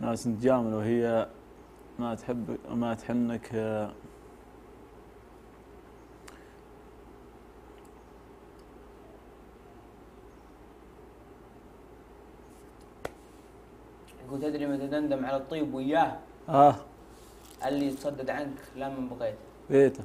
ناس نتجامل وهي ما تحب ما تحنك آه، يقول تدري متى تندم على الطيب وياه؟ آه. اللي يتصدد عنك لا من بقيت. بيته.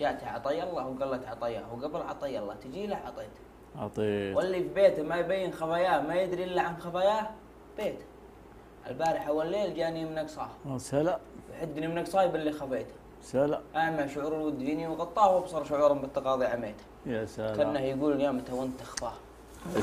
جاته عطي الله وقالت عطيه وقبل عطي الله تجي له عطيته اعطيت واللي في بيته ما يبين خباياه ما يدري إلا عن خباياه بيته. البارحة والليل جاني منقصاه آه، سلا. يحدني منقصاي باللي خبيته سلا. اعمى شعور الود فيني وغطاه وأبصر شعورا بالتقاضي عميته. يا كأنه سلام يقول يا متى وأنت تخفاه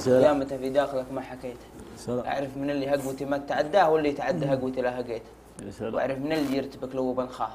يا متى في داخلك ما حكيته سلام أعرف من اللي هقوتي ما تعداه واللي يتعدى هقوتي لا هقيته يا سلام وأعرف من اللي يرتبك لو بنخاه.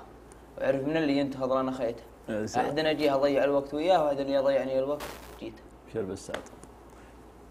وأعرف من اللي ينتهض لنا خيته يا سلام أحد أجي اضيع الوقت وياه وأحد يضيعني الوقت. جيت. شرب السعد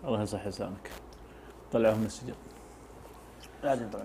الله يصح لسانك. طلعه من السجن. 对。